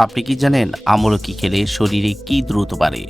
আপনি কি জানেন আমলকি খেলে শরীরে কি দ্রুত বাড়ে?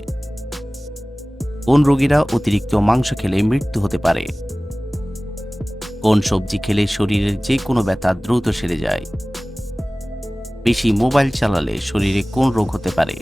কোন রোগীরা অতিরিক্ত মাংস খেলে মৃত্যু হতে পারে? কোন সবজি খেলে শরীরের যে কোনো ব্যথা দ্রুত সেরে যায়? বেশি মোবাইল চালালে শরীরে কোন রোগ হতে পারে?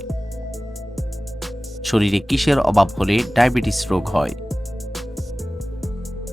শরীরে কিসের অভাব হলে ডায়াবেটিস রোগ হয়?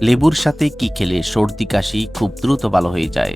লেবুর সাথে কি খেলে সর্দি কাশি খুব দ্রুত ভালো হয়ে যায়?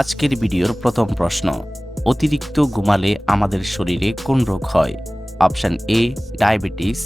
আজকের ভিডিওর প্রথম প্রশ্ন, অতিরিক্ত ঘুমালে আমাদের শরীরে কোন রোগ হয়? অপশান এ, ডায়াবেটিস,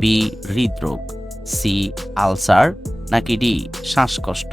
বি, হৃদরোগ, সি, আলসার, নাকি ডি, শ্বাসকষ্ট।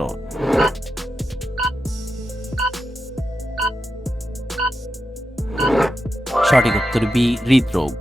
সঠিক উত্তর বি, হৃদরোগ।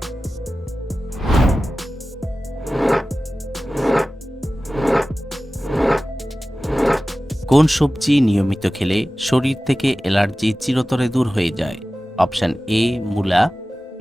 কোন সবজি নিয়মিত খেলে শরীর থেকে অ্যালার্জি চিরতরে দূর হয়ে যায়? অপশান এ, মূলা,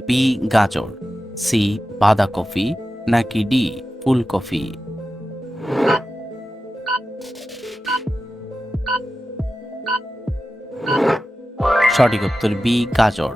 বি, গাজর, সি, বাঁধাকপি, নাকি ডি, ফুলকপি? সঠিক উত্তর বি, গাজর।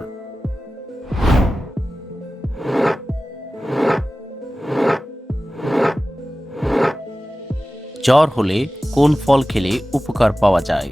জ্বর হলে কোন ফল খেলে উপকার পাওয়া যায়?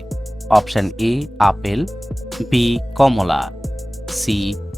অপশান এ আপেল বি কমলা সি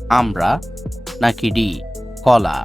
আমড়া নাকি ডি কলা?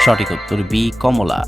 সঠিক উত্তর বি কমলা।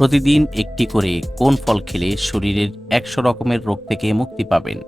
প্রতিদিন একটি করে কোন ফল খেলে শরীরের একশো রকমের রোগ থেকে মুক্তি পাবেন?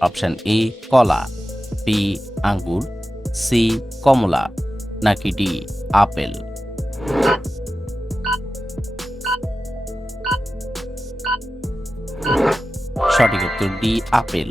অপশন এ, কলা, বি, আঙ্গুর, সি, কমলা, নাকি ডি, আপেল? সঠিক উত্তর ডি, আপেল।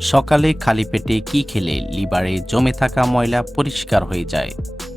সকালে খালি পেটে কি খেলে লিভারে জমে থাকা ময়লা পরিষ্কার হয়ে যায়?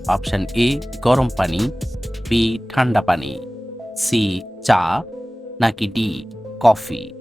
অপশন এ, গরম পানি বি ঠান্ডা পানি সি চা, নাকি ডি কফি?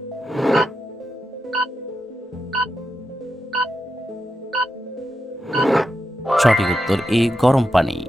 সঠিক উত্তর এ, গরম পানি।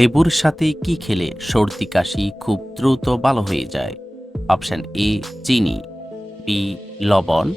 লেবুর সাথে কি খেলে সর্দি কাশি খুব দ্রুত ভালো হয়ে যায়? অপশান এ, চিনি। বি লবণ।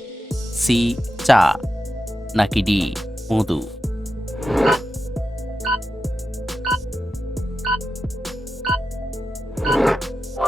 সি চা। নাকি ডি, মধু?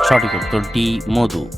সঠিক উত্তর ডি, মধু।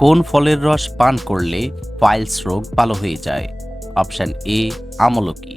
কোন ফলের রস পান করলে পাইলস রোগ ভালো হয়ে যায়? অপশন এ, আমলকি,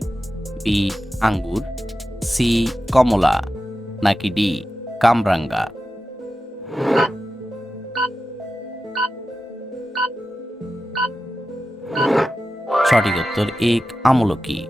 বি, আঙ্গুর, সি, কমলা, নাকি ডি, কামরাঙ্গা? সঠিক উত্তর এক আমলকি।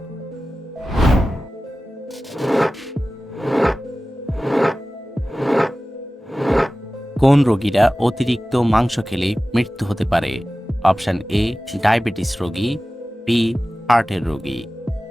কোন রোগীরা অতিরিক্ত মাংস খেলে মৃত্যু হতে পারে? অপশান এ, ডায়াবেটিস রোগী, বি, হার্টের রোগী,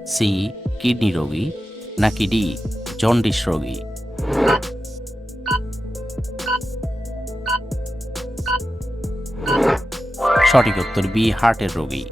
সি, কিডনি রোগী, নাকি ডি, জন্ডিস রোগী? সঠিক উত্তর বি, হার্টের রোগী।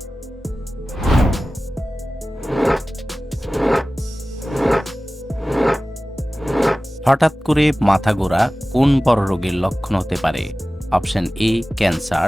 হঠাৎ করে মাথা ঘোরা কোন বড় রোগের লক্ষণ হতে পারে? Option A cancer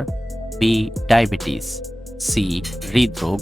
B diabetes C হৃদরোগ,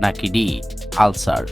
নাকি ডি আলসার।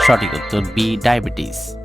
সঠিক উত্তর বি ডায়াবেটিস।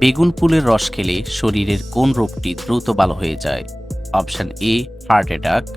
বেগুন ফুলের রস খেলে শরীরের কোন রোগটি দ্রুত ভালো হয়ে যায়? Option A, heart attack,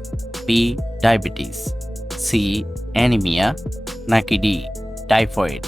B, diabetes, C, anaemia, নাকি ডি, টাইফয়েড?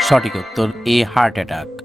সঠিক উত্তর, এ, হার্ট অ্যাটাক।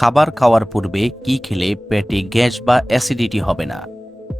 খাবার খাওয়ার পূর্বে কি খেলে পেটে গ্যাস বা অ্যাসিডিটি হবে না?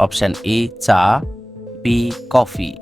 অপশান এ, চা, বি, কফি,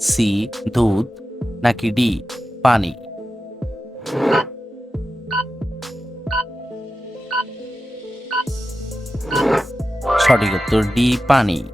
সি, দুধ, নাকি ডি, পানি? সঠিক উত্তর ডি, পানি।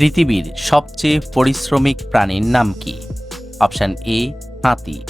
পৃথিবীর সবচেয়ে পরিশ্রমিক প্রাণীর নাম কি? অপশান এ, হাতি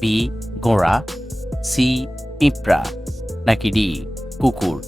বি ঘোড়া সি পিঁপড়া, নাকি ডি, কুকুর?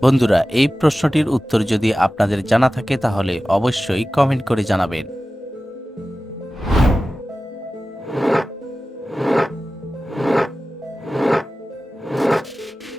বন্ধুরা, এই প্রশ্নটির উত্তর যদি আপনাদের জানা থাকে, তাহলে অবশ্যই কমেন্ট করে জানাবেন।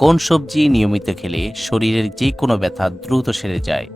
কোন সবজি নিয়মিত খেলে শরীরের যে কোনো ব্যথা দ্রুত সেরে যায়।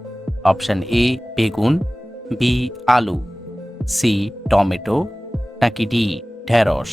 অপশান এ বেগুন বি আলু সি টমেটো, নাকি ডি ঢেঁড়স।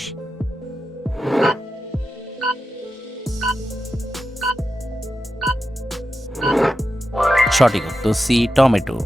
সঠিক উত্তর সি টমেটো।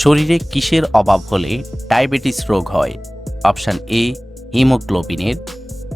শরীরে কিসের অভাব হলে ডায়াবেটিস রোগ হয়। অপশান এ, হিমোগ্লোবিনের,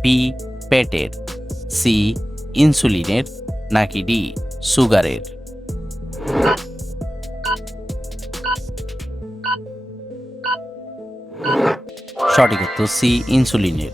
বি, পেটের, সি, ইনসুলিনের, নাকি ডি, সুগারের। সঠিক উত্তর সি, ইনসুলিনের।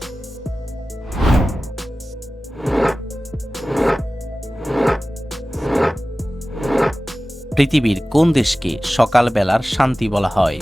পৃথিবীর কোন দেশকে সকালবেলার শান্তি বলা হয়?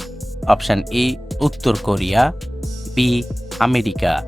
অপশান এ, উত্তর Korea, B, America,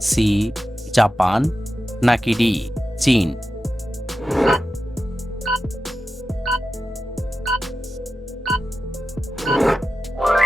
C, Japan, নাকি ডি, চীন।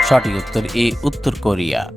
সঠিক উত্তর এ, উত্তর কোরিয়া।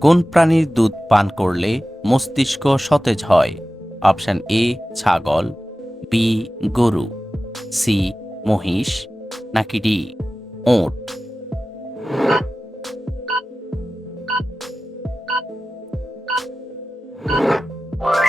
কোন প্রাণীর দুধ পান করলে মস্তিষ্ক সতেজ হয়? অপশান এ, ছাগল। বি গরু, সি মহিষ, নাকি ডি ওঁট?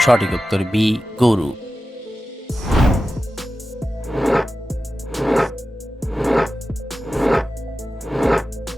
সঠিক উত্তর বি গরু।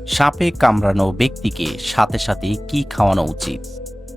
সাপে কামড়ানো ব্যক্তিকে সাথে সাথে কি খাওয়ানো উচিত?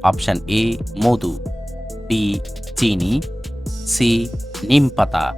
অপশান এ, মধু, বি, চিনি, সি নিম পাতা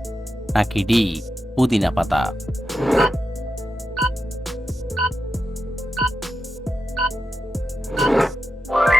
নাকি ডি, পুদিনা পাতা?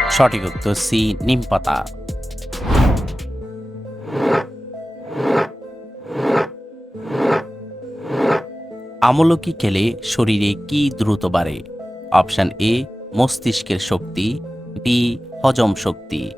সঠিক উত্তর সি, নিম পাতা। আমলকি খেলে শরীরে কি দ্রুত বাড়ে? অপশান এ, মস্তিষ্কের শক্তি, বি, হজম শক্তি,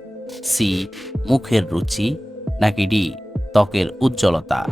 সি, মুখের রুচি, নাকি ডি ত্বকের উজ্জ্বলতা।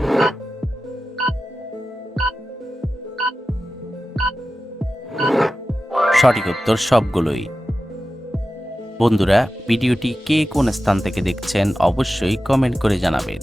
সঠিক উত্তর সবগুলোই। বন্ধুরা, ভিডিওটি কে কোন স্থান থেকে দেখছেন অবশ্যই কমেন্ট করে জানাবেন।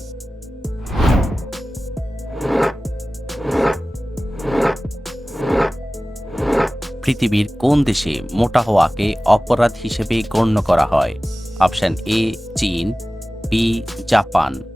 পৃথিবীর কোন দেশে মোটা হওয়াকে অপরাধ হিসেবে গণ্য করা হয়? অপশান এ, চীন, বি, জাপান।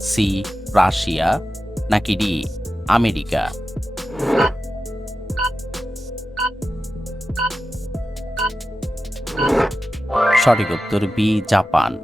সি রাশিয়া, নাকি ডি, আমেরিকা? সঠিক উত্তর, বি, জাপান।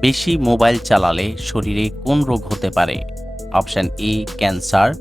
বেশি মোবাইল চালালে শরীরে কোন রোগ হতে পারে? অপশান এ, ক্যান্সার,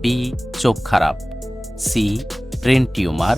বি, চোখ খারাপ, সি, ব্রেন টিউমার,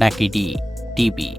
নাকি ডি টিবি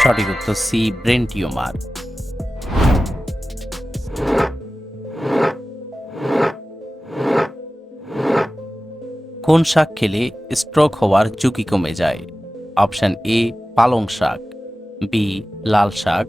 সঠিক উত্তর সি, ব্রেন টিউমার। কোন শাক খেলে স্ট্রোক হওয়ার ঝুঁকি কমে যায়? অপশন এ, পালং শাক, বি, লাল শাক,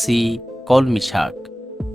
সি, কলমি শাক,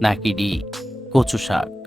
নাকি ডি, কচু শাক?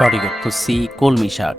সঠিক উত্তর সি, কলমি শাক।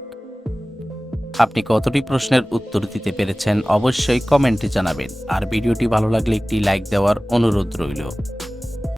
আপনি কতটি প্রশ্নের উত্তর দিতে পেরেছেন অবশ্যই কমেন্টে জানাবেন। আর ভিডিওটি ভালো লাগলে একটি লাইক দেওয়ার অনুরোধ রইল।